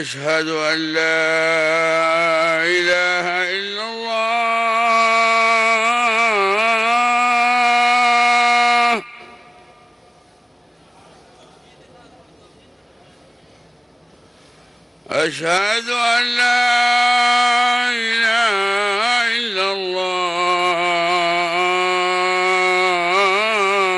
أشهد أن لا إله إلا الله. أشهد أن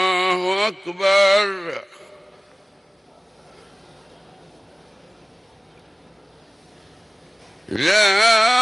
الله أكبر. لا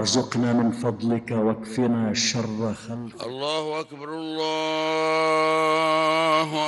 وارزقنا من فضلك واكفنا شر خلقك. الله أكبر الله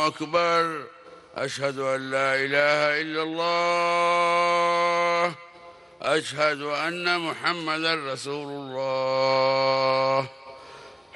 أكبر. أشهد أن لا إله إلا الله. أشهد أن محمدا رسول الله.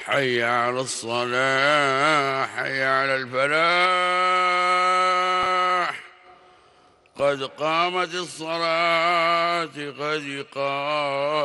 حي على الصلاة حي على الفلاح. قد قامت الصلاة قد قامت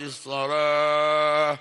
الصلاة.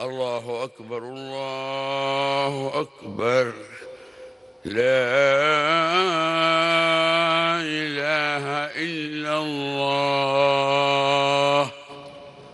الله أكبر الله أكبر. لا إله إلا الله.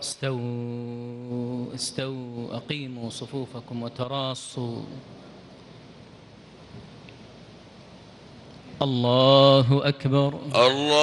استووا استووا أقيموا صفوفكم وتراصوا. الله أكبر. الله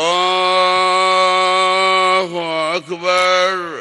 أكبر.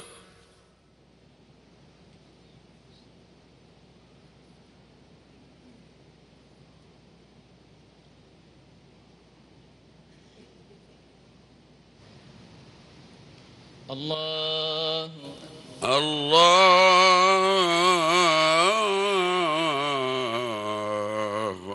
الله الله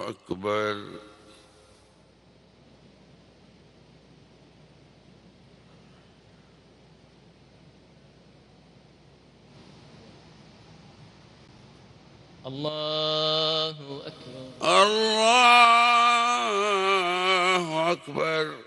أكبر الله أكبر الله أكبر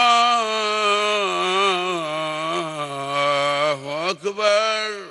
the world.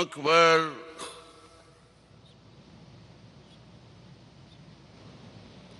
أكبر.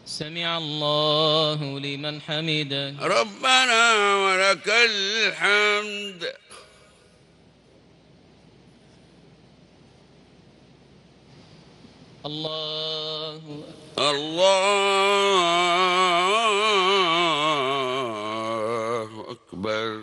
سمع الله لمن حمده. ربنا ولك الحمد. الله الله أكبر.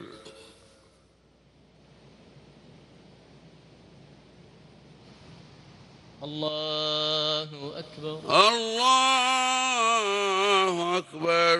الله أكبر. الله أكبر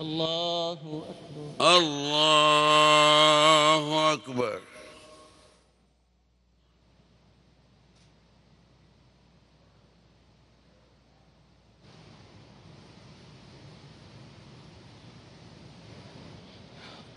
الله أكبر الله أكبر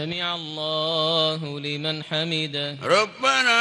سمع الله لمن حمده. ربنا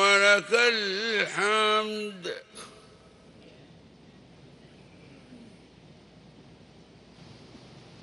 ولك الحمد.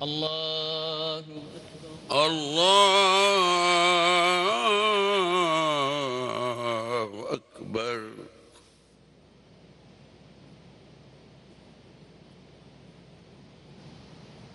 الله أكبر. الله أكبر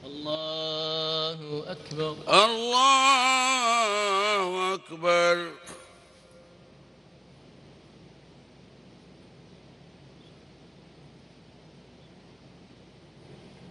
الله أكبر الله أكبر